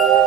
you